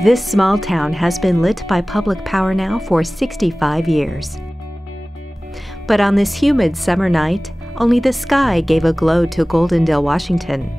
This small town has been lit by public power now for 65 years. But on this humid summer night, only the sky gave a glow to Goldendale, Washington.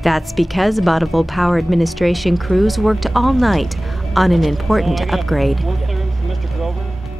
That's because Bonneville Power Administration crews worked all night on an important upgrade.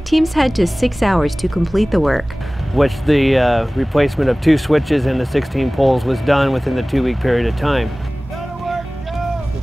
Teams had just six hours to complete the work. Which the uh, replacement of two switches and the 16 poles was done within the two week period of time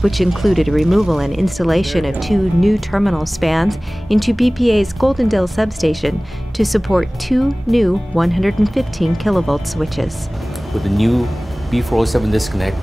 which included removal and installation of two new terminal spans into BPA's Goldendale substation to support two new 115 kilovolt switches. With the new B407 disconnect,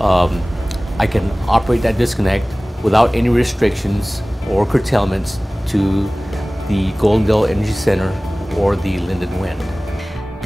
um, I can operate that disconnect without any restrictions or curtailments to the Goldendale Energy Center or the Linden Wind.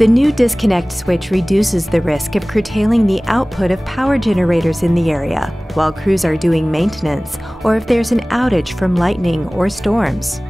The new disconnect switch reduces the risk of curtailing the output of power generators in the area while crews are doing maintenance or if there's an outage from lightning or storms.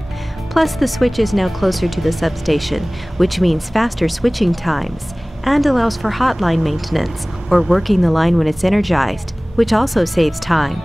Plus, the switch is now closer to the substation, which means faster switching times and allows for hotline maintenance or working the line when it's energized, which also saves time.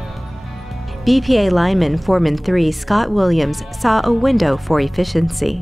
BPA lineman Foreman 3 Scott Williams saw a window for efficiency.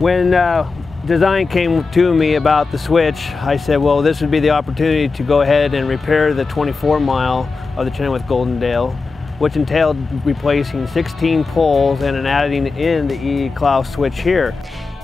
When uh, design came to me about the switch, I said, well, this would be the opportunity to go ahead and repair the 24 mile of the Chenoweth Goldendale, which entailed replacing 16 poles and an adding in the E. Klaus switch here.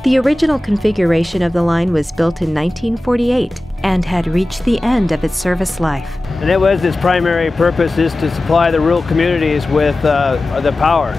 The original configuration of the line was built in 1948 and had reached the end of its service life. And it was its primary purpose is to supply the rural communities with uh, the power.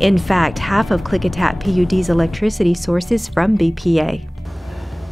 In fact, half of Klickitat PUD's electricity source is from BPA.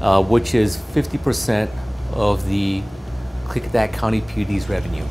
Uh, which is 50% of the Klickitat County PUD's revenue.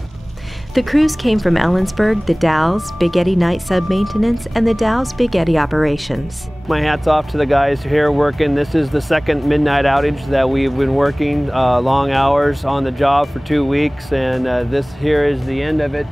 The crews came from Ellensburg, the Dalles, Big Eddy Night Sub Maintenance, and the Dalles Big Eddy Operations. My hat's off to the guys here working. This is the second midnight outage that we've been working uh, long hours on the job for two weeks, and uh, this here is the end of it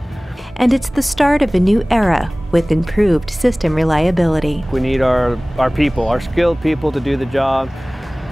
and it's the start of a new era with improved system reliability. We need our, our people, our skilled people to do the job,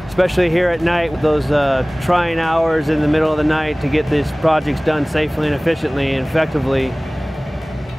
especially here at night, with those uh, trying hours in the middle of the night to get these projects done safely and efficiently and effectively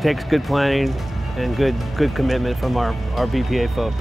takes good planning and good, good commitment from our, our BPA folks.